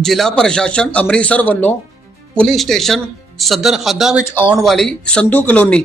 ਜ਼ਿਲ੍ਹਾ ਪ੍ਰਸ਼ਾਸਨ ਅੰਮ੍ਰਿਤਸਰ ਵੱਲੋਂ ਪੁਲਿਸ ਸਟੇਸ਼ਨ ਸਦਰ ਹੱਦਾਂ ਵਿੱਚ ਆਉਣ ਵਾਲੀ ਸੰਧੂ ਕਲੋਨੀ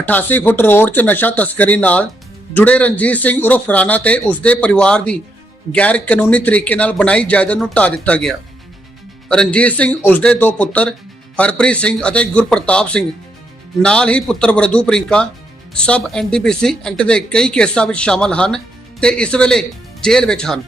88 ਫੁੱਟ ਰੋਡ 'ਚ ਨਸ਼ਾ ਤਸਕਰੀ ਨਾਲ ਜੁੜੇ ਰਣਜੀਤ ਸਿੰਘ ਉਰਫ ਰਾਣਾ ਤੇ ਉਸਦੇ ਪਰਿਵਾਰ ਦੀ ਗੈਰ ਕਾਨੂੰਨੀ ਤਰੀਕੇ ਨਾਲ ਬਣਾਈ ਜਾਇਦਾਦ ਨੂੰ ਢਾ ਦਿੱਤਾ ਗਿਆ। ਰਣਜੀਤ ਸਿੰਘ, ਉਸਦੇ ਦੋ ਪੁੱਤਰ ਹਰਪ੍ਰੀਤ ਸਿੰਘ ਅਤੇ ਗੁਰਪ੍ਰਤਾਪ ਸਿੰਘ, ਨਾਲ ਹੀ ਪੁੱਤਰ ਵਰਦੂ ਪ੍ਰਿੰਕਾ ਸਭ ਐਨਡੀਪੀਸੀ ਐਕਟ ਦੇ ਕਈ ਕੇਸਾਂ ਵਿੱਚ ਸ਼ਾਮਲ ਹਨ ਤੇ ਇਸ ਵੇਲੇ ਜੇਲ੍ਹ ਵਿੱਚ ਹਨ।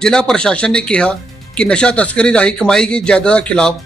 ਜ਼ਿਲ੍ਹਾ ਪ੍ਰਸ਼ਾਸਨ ਨੇ ਕਿਹਾ ਕਿ ਨਸ਼ਾ ਤਸਕਰੀ ਰਾਹੀਂ ਕਮਾਈ ਗਈ ਜਾਇਦਾਦ ਖਿਲਾਫ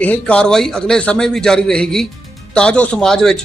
ਇਹ ਕਾਰਵਾਈ ਅਗਲੇ ਸਮੇਂ ਵੀ ਜਾਰੀ ਰਹੇਗੀ, ਤਾਂ ਜੋ ਸਮਾਜ ਵਿੱਚ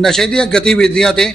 ਨਸ਼ੇ ਦੀਆਂ ਗਤੀਵਿਧੀਆਂ ਤੇ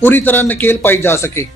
ਪੂਰੀ ਤਰ੍ਹਾਂ ਨਕੇਲ ਪਾਈ ਜਾ ਸਕੇ।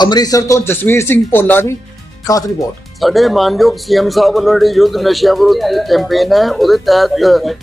ਅੰਮ੍ਰਿਤਸਰ ਤੋਂ ਜਸਵੀਰ ਸਿੰਘ ਭੋਲਾ ਦੀ ਖਾਸ ਰਿਪੋਰਟ। ਸਾਡੇ ਮਾਨਯੋਗ ਸੀਐਮ ਸਾਹਿਬ ਵੱਲੋਂ ਜਿਹੜੀ ਯੁੱਧ ਨਸ਼ਿਆਂ ਵਿਰੁੱਧ ਕੈਂਪੇਨ ਹੈ, ਉਹਦੇ ਤਹਿਤ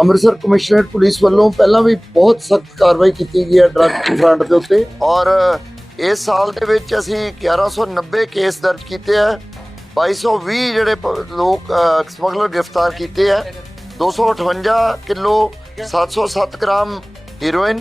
ਅੰਮ੍ਰਿਤਸਰ ਕਮਿਸ਼ਨਰੇਟ ਪੁਲਿਸ ਵੱਲੋਂ ਪਹਿਲਾਂ ਵੀ ਬਹੁਤ ਸਖਤ ਕਾਰਵਾਈ ਕੀਤੀ ਗਈ ਹੈ ਡਰੱਗ ਫਰੰਟ ਦੇ ਉੱਤੇ। ਔਰ ਇਸ ਸਾਲ ਦੇ ਵਿੱਚ ਅਸੀਂ 1190 ਕੇਸ ਦਰਜ ਕੀਤੇ ਆ 2220 ਜਿਹੜੇ ਪ- ਲੋਕ ਸਮਗਲਰ ਗ੍ਰਿਫਤਾਰ ਕੀਤੇ ਆ। 258 kilo 707 gram heroin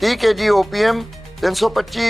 30 KG opium 325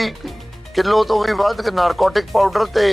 kilo ਤੋਂ ਵੀ ਵੱਧ ਨਾਰਕੋਟਿਕ ਪਾਊਡਰ ਤੇ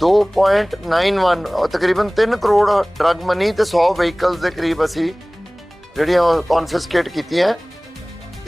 2.91 ਉਹ ਤਕਰੀਬਨ 3 ਕਰੋੜ ਡਰੱਗ ਮਨੀ ਤੇ 100 ਵਹੀਕਲਸ ਦੇ ਕਰੀਬ ਅਸੀਂ ਜਿਹੜੀਆਂ ਕਨਫਿਸਕੇਟ ਕੀਤੀਆਂ।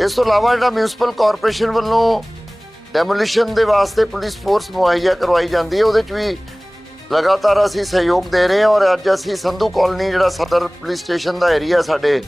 ਇਸ ਤੋਂ ਇਲਾਵਾ ਜਿਹੜਾ ਮਿਊਨਿਸਪਲ ਕਾਰਪੋਰੇਸ਼ਨ ਵੱਲੋਂ ਡੈਮੋਲੀਸ਼ਨ ਦੇ ਵਾਸਤੇ ਪੁਲਿਸ ਫੋਰਸ ਮੁਹੱਈਆ ਕਰਵਾਈ ਜਾਂਦੀ ਹੈ, ਉਹਦੇ 'ਚ ਵੀ ਲਗਾਤਾਰ ਅਸੀਂ ਸਹਿਯੋਗ ਦੇ ਰਹੇ ਹਾਂ ਔਰ ਅੱਜ ਅਸੀਂ ਸੰਧੂ ਕਾਲਨੀ, ਜਿਹੜਾ ਸਦਰ ਪੁਲਿਸ ਸਟੇਸ਼ਨ ਦਾ ਏਰੀਆ ਸਾਡੇ,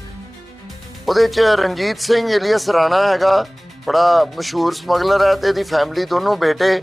ਉਹਦੇ 'ਚ ਰਣਜੀਤ ਸਿੰਘ ਇਲੀਅਸ ਰਾਣਾ ਹੈਗਾ, ਬੜਾ ਮਸ਼ਹੂਰ ਸਮਗਲਰ ਹੈ ਤੇ ਇਹਦੀ ਫੈਮਿਲੀ ਦੋਨੋਂ ਬੇਟੇ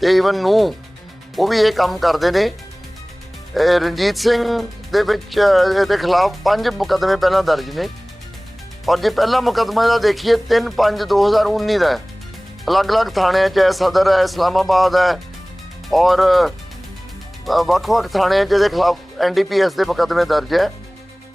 ਤੇ ਇਵਨ ਨੂੰ ਉਹ ਵੀ ਇਹ ਕੰਮ ਕਰਦੇ ਨੇ। ਰਣਜੀਤ ਸਿੰਘ ਦੇ ਵਿੱਚ ਇਹਦੇ ਖਿਲਾਫ ਪੰਜ ਮੁਕੱਦਮੇ ਪਹਿਲਾਂ ਦਰਜ ਨੇ। ਔਰ ਜੇ ਪਹਿਲਾ ਮੁਕੱਦਮਾ ਦਾ ਦੇਖੀਏ 3 5 2019 ਦਾ ਹੈ। ਅਲੱਗ-ਅਲੱਗ ਥਾਣਿਆਂ 'ਚ ਹੈ, ਸਦਰ ਹੈ, ਇਸਲਾਮਾਬਾਦ ਹੈ। ਔਰ ਵੱਖ-ਵੱਖ ਥਾਣਿਆਂ 'ਚ ਇਹਦੇ ਖਿਲਾਫ ਐਨਡੀਪੀਐਸ ਦੇ ਮੁਕੱਦਮੇ ਦਰਜ ਹੈ।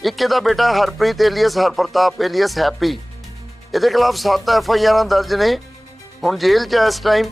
ਇੱਕ ਇਹਦਾ ਬੇਟਾ Harpreet alias, Harpartap alias Happy. ਇਹਦੇ ਖਿਲਾਫ 7 ਐਫ ਆਈ ਆਰਾਂ ਦਰਜ ਨੇ। ਹੁਣ ਜੇਲ੍ਹ 'ਚ ਹੈ ਇਸ ਟਾਈਮ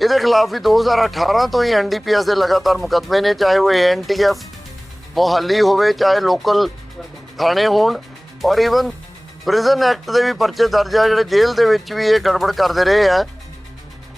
ਇਹਦੇ ਖਿਲਾਫ ਵੀ 2018 ਤੋਂ ਹੀ ਐਨਡੀਪੀਐਸ ਦੇ ਲਗਾਤਾਰ ਮੁਕੱਦਮੇ ਨੇ, ਚਾਹੇ ਉਹ ਐਨਟੀਐਫ ਮੋਹਾਲੀ ਹੋਵੇ, ਚਾਹੇ ਲੋਕਲ ਥਾਣੇ ਹੋਣ। ਔਰ ਇਵਨ ਪ੍ਰਿਜ਼ਨ ਐਕਟ ਦੇ ਵੀ ਪਰਚੇ ਦਰਜ ਆ, ਜਿਹੜੇ ਜੇਲ੍ਹ ਦੇ ਵਿੱਚ ਵੀ ਇਹ ਗੜਬੜ ਕਰਦੇ ਰਹੇ ਆ।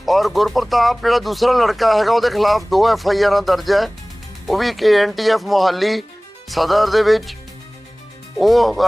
ਔਰ ਗੁਰਪ੍ਰਤਾਪ, ਜਿਹੜਾ ਦੂਸਰਾ ਲੜਕਾ ਹੈਗਾ, ਉਹਦੇ ਖਿਲਾਫ ਦੋ ਐਫ ਆਈ ਆਰਾਂ ਦਰਜ ਹੈ। ਉਹ ਵੀ ਕਿ ਐਨਟੀਐਫ ਮੋਹਾਲੀ ਸਦਰ ਦੇ ਵਿੱਚ। ਉਹ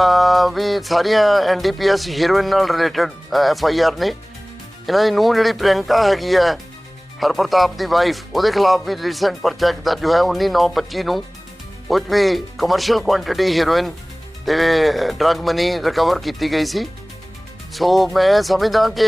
ਵੀ ਸਾਰੀਆਂ ਐਨਡੀਪੀਐਸ ਹੀਰੋਇਨ ਨਾਲ ਰਿਲੇਟਡ ਐਫ ਆਈ ਆਰ ਨੇ। ਇਹਨਾਂ ਦੀ ਨੂੰਹ ਜਿਹੜੀ ਪ੍ਰਿਯੰਕਾ ਹੈਗੀ ਹੈ, ਹਰਪ੍ਰਤਾਪ ਦੀ ਵਾਈਫ ਉਹਦੇ ਖਿਲਾਫ ਵੀ ਰੀਸੈਂਟ ਪਰਚਾ ਇੱਕ ਦਰਜ ਹੋਇਆ 19/9/25 ਨੂੰ ਉਹ 'ਚ ਵੀ ਕਮਰਸ਼ੀਅਲ ਕੁਆਂਟੀਟੀ ਹੀਰੋਇਨ ਤੇ ਡਰੱਗ ਮਨੀ ਰਿਕਵਰ ਕੀਤੀ ਗਈ ਸੀ। ਸੋ ਮੈਂ ਸਮਝਦਾ ਕਿ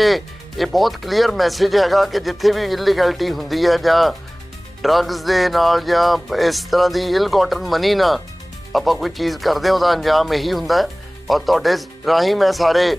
ਇਹ ਬਹੁਤ ਕਲੀਅਰ ਮੈਸੇਜ ਹੈਗਾ ਕਿ ਜਿੱਥੇ ਵੀ ਇਲੀਗੈਲਿਟੀ ਹੁੰਦੀ ਹੈ ਜਾਂ ਡਰੱਗਸ ਦੇ ਨਾਲ ਜਾਂ ਇਸ ਤਰ੍ਹਾਂ ਦੀ ਇਲ ਗੋਟਨ ਮਨੀ ਨਾਲ ਆਪਾਂ ਕੋਈ ਚੀਜ਼ ਕਰਦੇ ਹਾਂ, ਉਹਦਾ ਅੰਜਾਮ ਇਹੀ ਹੁੰਦਾ ਹੈ। ਔਰ ਤੁਹਾਡੇ ਰਾਹੀਂ ਮੈਂ ਸਾਰੇ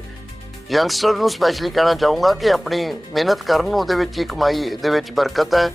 ਯੰਗਸਟਰ ਨੂੰ ਸਪੈਸ਼ਲੀ ਕਹਿਣਾ ਚਾਹੂੰਗਾ ਕਿ ਆਪਣੀ ਮਿਹਨਤ ਕਰਨ ਉਹਦੇ ਵਿੱਚ ਹੀ ਕਮਾਈ ਦੇ ਵਿੱਚ ਬਰਕਤ ਹੈ।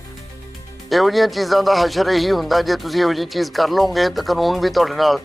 ਇਹੋ ਜਿਹੀਆਂ ਚੀਜ਼ਾਂ ਦਾ ਹਸ਼ਰ ਇਹੀ ਹੁੰਦਾ, ਜੇ ਤੁਸੀਂ ਇਹੋ ਜਿਹੀ ਚੀਜ਼ ਕਰ ਲਓਗੇ ਤਾਂ ਕਾਨੂੰਨ ਵੀ ਤੁਹਾਡੇ ਨਾਲ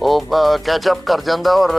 ਉਹ ਕੈਚ ਅਪ ਕਰ ਜਾਂਦਾ ਔਰ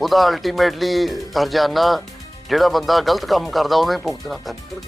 ਉਹਦਾ ਅਲਟੀਮੇਟਲੀ ਹਰਜਾਨਾ ਜਿਹੜਾ ਬੰਦਾ ਗਲਤ ਕੰਮ ਕਰਦਾ, ਉਹਨੂੰ ਹੀ ਭੁਗਤਣਾ ਪੈਂਦਾ।